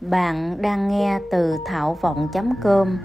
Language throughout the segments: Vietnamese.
Bạn đang nghe từ thảo vọng.com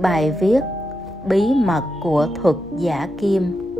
bài viết Bí mật của thuật giả kim.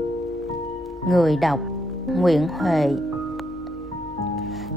Người đọc, Nguyễn Huệ.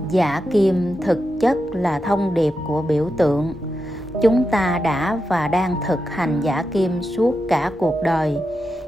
Giả kim thực chất là thông điệp của biểu tượng. Chúng ta đã và đang thực hành giả kim suốt cả cuộc đời.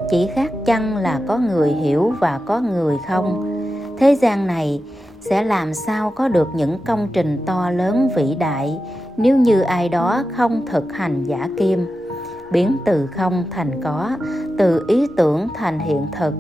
Chỉ khác chăng là có người hiểu và có người không? Thế gian này sẽ làm sao có được những công trình to lớn vĩ đại nếu như ai đó không thực hành giả kim? Biến từ không thành có, từ ý tưởng thành hiện thực,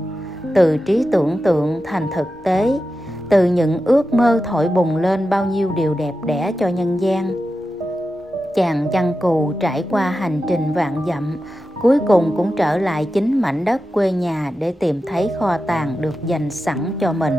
từ trí tưởng tượng thành thực tế, từ những ước mơ thổi bùng lên bao nhiêu điều đẹp đẽ cho nhân gian. Chàng chăn cù trải qua hành trình vạn dặm, cuối cùng cũng trở lại chính mảnh đất quê nhà để tìm thấy kho tàng được dành sẵn cho mình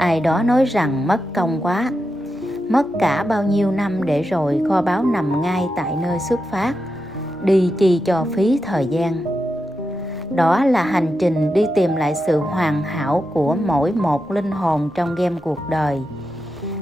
ai đó nói rằng mất công quá. Mất cả bao nhiêu năm để rồi kho báu nằm ngay tại nơi xuất phát, đi chi cho phí thời gian. Đó là hành trình đi tìm lại sự hoàn hảo của mỗi một linh hồn trong game cuộc đời.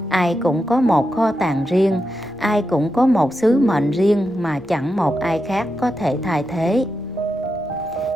Ai cũng có một kho tàng riêng, ai cũng có một sứ mệnh riêng mà chẳng một ai khác có thể thay thế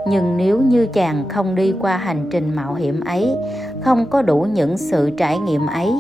nhưng nếu như chàng không đi qua hành trình mạo hiểm ấy, không có đủ những sự trải nghiệm ấy,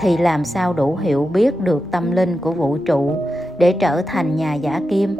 thì làm sao đủ hiểu biết được tâm linh của vũ trụ để trở thành nhà giả kim?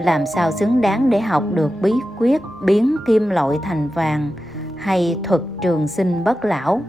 Làm sao xứng đáng để học được bí quyết biến kim loại thành vàng hay thuật trường sinh bất lão?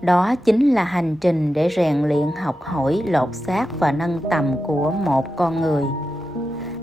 Đó chính là hành trình để rèn luyện học hỏi lột xác và nâng tầm của một con người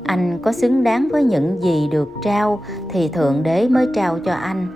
anh có xứng đáng với những gì được trao thì thượng đế mới trao cho anh.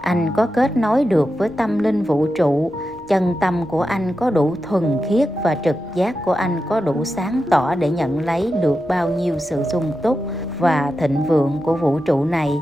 Anh có kết nối được với tâm linh vũ trụ, chân tâm của anh có đủ thuần khiết và trực giác của anh có đủ sáng tỏ để nhận lấy được bao nhiêu sự sung túc và thịnh vượng của vũ trụ này.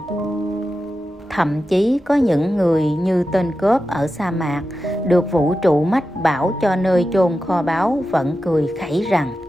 Thậm chí có những người như tên cướp ở sa mạc được vũ trụ mách bảo cho nơi chôn kho báu vẫn cười khẩy rằng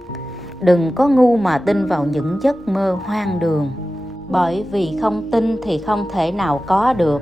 đừng có ngu mà tin vào những giấc mơ hoang đường. Bởi vì không tin thì không thể nào có được.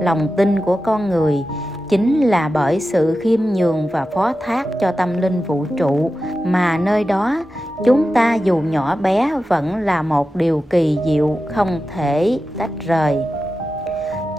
Lòng tin của con người chính là bởi sự khiêm nhường và phó thác cho tâm linh vũ trụ. Mà nơi đó, chúng ta dù nhỏ bé vẫn là một điều kỳ diệu, không thể tách rời.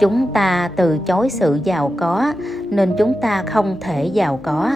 Chúng ta từ chối sự giàu có, nên chúng ta không thể giàu có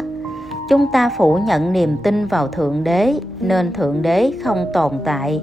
chúng ta phủ nhận niềm tin vào thượng đế, nên thượng đế không tồn tại.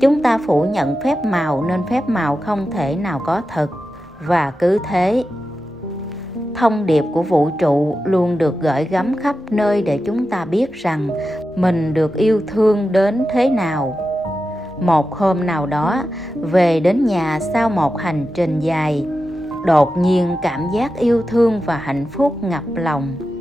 Chúng ta phủ nhận phép màu, nên phép màu không thể nào có thật. Và cứ thế, thông điệp của vũ trụ luôn được gửi gắm khắp nơi để chúng ta biết rằng mình được yêu thương đến thế nào. Một hôm nào đó, về đến nhà sau một hành trình dài, đột nhiên cảm giác yêu thương và hạnh phúc ngập lòng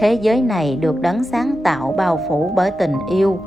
thế giới này được đấng sáng tạo bao phủ bởi tình yêu.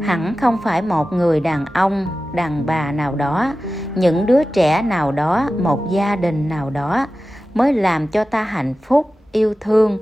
Hẳn không phải một người đàn ông, đàn bà nào đó, những đứa trẻ nào đó, một gia đình nào đó mới làm cho ta hạnh phúc, yêu thương.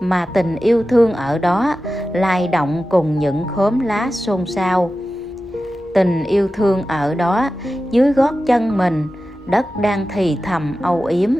Mà tình yêu thương ở đó lay động cùng những khóm lá xôn xao. Tình yêu thương ở đó dưới gót chân mình, đất đang thì thầm âu yếm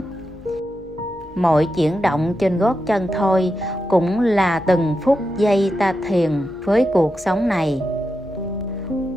mọi chuyển động trên gót chân thôi cũng là từng phút giây ta thiền với cuộc sống này.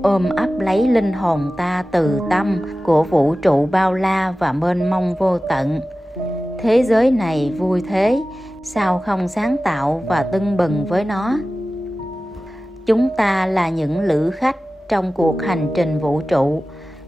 Ôm ấp lấy linh hồn ta từ tâm của vũ trụ bao la và mênh mông vô tận. Thế giới này vui thế, sao không sáng tạo và tưng bừng với nó? Chúng ta là những lữ khách trong cuộc hành trình vũ trụ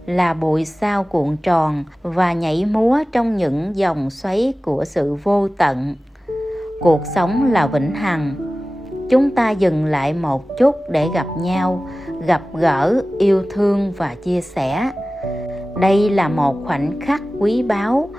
là bụi sao cuộn tròn và nhảy múa trong những dòng xoáy của sự vô tận. Cuộc sống là vĩnh hằng. Chúng ta dừng lại một chút để gặp nhau, gặp gỡ, yêu thương và chia sẻ. Đây là một khoảnh khắc quý báu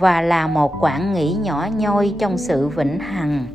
và là một quãng nghỉ nhỏ nhoi trong sự vĩnh hằng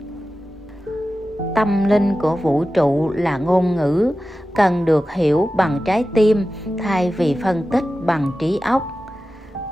tâm linh của vũ trụ là ngôn ngữ, cần được hiểu bằng trái tim, thay vì phân tích bằng trí óc.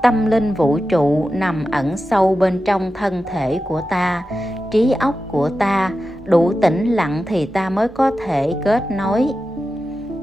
Tâm linh vũ trụ nằm ẩn sâu bên trong thân thể của ta, trí óc của ta, đủ tĩnh lặng thì ta mới có thể kết nối.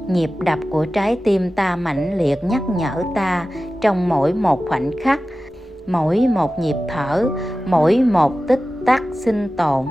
Nhịp đập của trái tim ta mãnh liệt nhắc nhở ta trong mỗi một khoảnh khắc, mỗi một nhịp thở, mỗi một tích tắc sinh tồn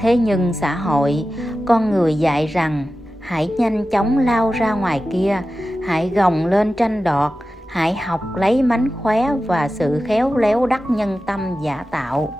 thế nhưng xã hội, con người dạy rằng, hãy nhanh chóng lao ra ngoài kia, hãy gồng lên tranh đoạt, hãy học lấy mánh khóe và sự khéo léo đắc nhân tâm giả tạo.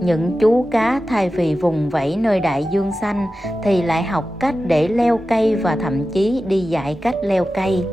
Những chú cá thay vì vùng vẫy nơi đại dương xanh thì lại học cách để leo cây và thậm chí đi dạy cách leo cây.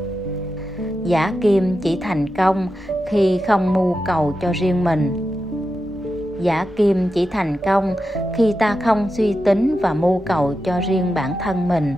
Giả kim chỉ thành công khi không mưu cầu cho riêng mình giả kim chỉ thành công khi ta không suy tính và mưu cầu cho riêng bản thân mình.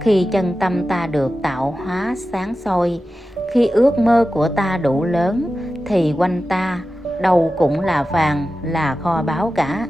Khi chân tâm ta được tạo hóa sáng soi, khi ước mơ của ta đủ lớn, thì quanh ta đâu cũng là vàng, là kho báu cả.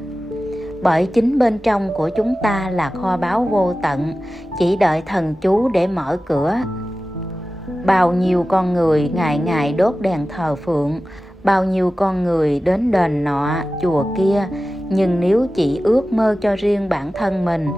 Bởi chính bên trong của chúng ta là kho báu vô tận, chỉ đợi thần chú để mở cửa. Bao nhiêu con người ngày ngày đốt đèn thờ phượng bao nhiêu con người đến đền nọ, chùa kia, nhưng nếu chỉ ước mơ cho riêng bản thân mình,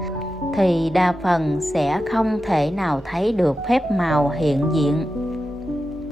thì đa phần sẽ không thể nào thấy được phép màu hiện diện.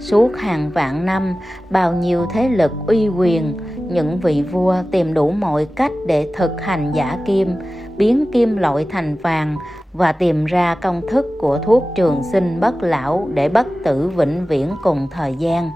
Suốt hàng vạn năm, bao nhiêu thế lực uy quyền, những vị vua tìm đủ mọi cách để thực hành giả kim, biến kim loại thành vàng và tìm ra công thức của thuốc trường sinh bất lão để bất tử vĩnh viễn cùng thời gian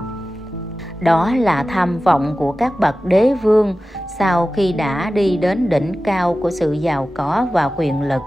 đó là tham vọng của các bậc đế vương sau khi đã đi đến đỉnh cao của sự giàu có và quyền lực.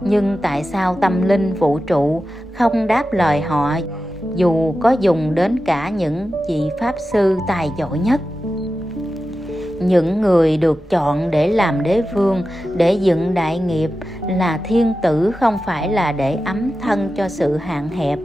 Nhưng tại sao tâm linh vũ trụ không đáp lời họ, dù có dùng đến cả những vị pháp sư tài giỏi nhất? Những người được chọn để làm đế vương, để dựng đại nghiệp là thiên tử không phải là để ấm thân cho sự hạn hẹp.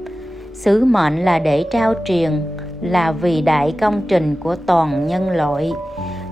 Sứ mệnh là để trao truyền là vì đại công trình của toàn nhân loại.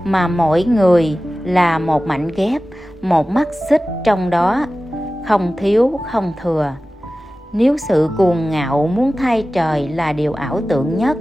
Mà mỗi người là một mảnh ghép, một mắt xích trong đó, không thiếu, không thừa. Nếu sự cuồng ngạo muốn thay trời là điều ảo tưởng nhất,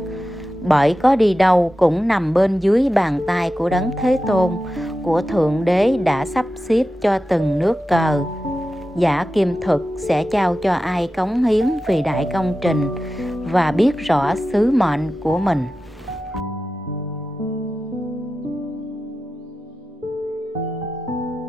bởi có đi đâu cũng nằm bên dưới bàn tay của đấng thế tôn, của thượng đế đã sắp xếp cho từng nước cờ. Giả kim thực sẽ trao cho ai cống hiến vì đại công trình và biết rõ sứ mệnh của mình.